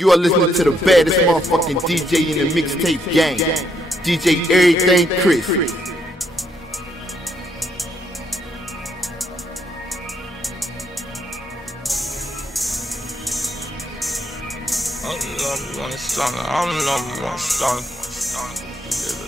You are listening to the baddest motherfucking DJ in the mixtape gang. DJ Evryting Criss. I'm number one song. I'm number one song.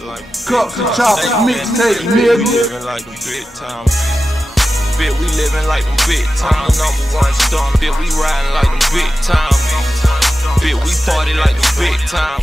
Like Cupz and Choppaz, mixtape, nigga. living like big time. Bit we living like them big time. Number one star. Bit we riding like them big time. Bit we party like them big time.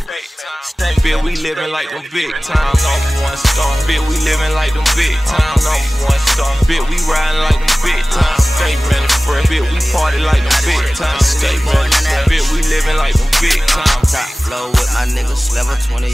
Bit we living like them big time. Number one star. Bit we living like them big time. Number one star. Bit we riding like them big time. Stay ready fresh. Bit we party like them big time. Stay ready fresh. Bit we living like them big time. Top flow with my niggas, level 28.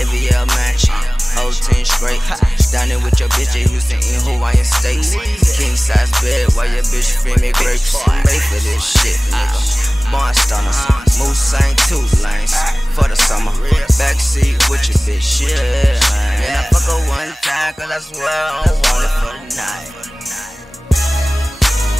Every year match, whole team straight. Standing with your bitch at Houston in Hawaiian Steaks. King size bed while your bitch feed me grapes. Made for this shit, nigga. Barn stunners, move sang two lanes for the summer. Backseat with your bitch, yeah. And I fuck her one time, cause I swear I don't want it for the night.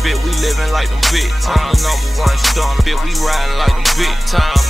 Bit we living like them big time. Number one star. Bit we riding like them big time.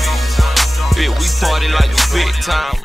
Bit we party like them big time.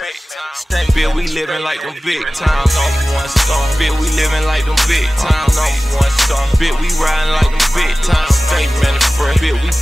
Bit we living like them big time. Number one star. Bit we living like them big time. Number one star. Bit we riding like them big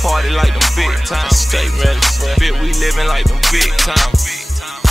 party like them big time. Stay ready. Bit we living like them big time.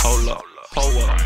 Hold up, hold up.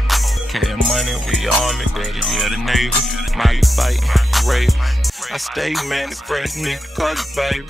Cash money, we army, daddy, yeah, the Navy. Miley fighting, rape. I stay man, the fresh nigga, cause baby.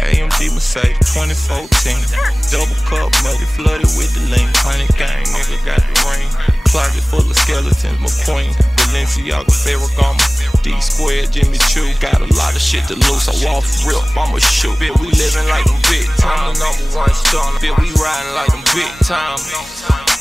AMG Mercedes 2014. Double cup, melody flooded with the lean. Honey gang, nigga got the ring. Closet full of skeletons, McQueen. Balenciaga, Ferragamo. D square, Jimmy Choo. Got a lot of shit to lose. I walk real, I'ma shoot. Bit, we living like them big time. The number one star. Bit, we riding like them big time.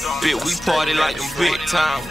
Bit, we party like them big time.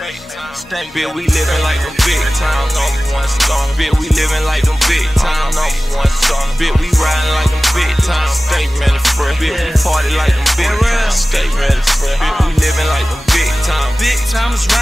Bit, we living like them big time. Number one star. Bit, we living like them big time. Number one star. Bit, we riding like them big time. Stay ready fresh. Bit, we party like them big time. Stay ready fresh. Bit, we living like them big time. Big time is right,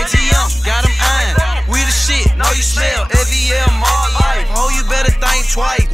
ATM, got them iron. We the shit, know you smell. FEM all life. Ho, you better think twice.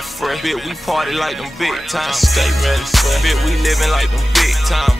Ready fresh. Bit we party like them big time. Stay ready fresh. Bit we living like them big time.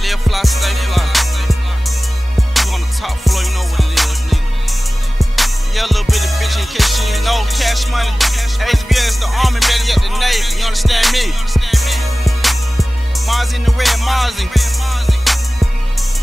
Live fly, stay fly. You on the top floor, you know what it is, nigga. Yeah, little bitty bitch, in case she ain't know, cash money. HBS, the army, better yet the Navy. You understand me? Mars in the red Marzi.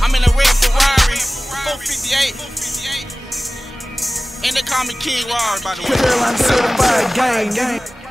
I'm in a red Ferrari, 458. And they call me King Rari, by the way. Carolina certified gang, gang.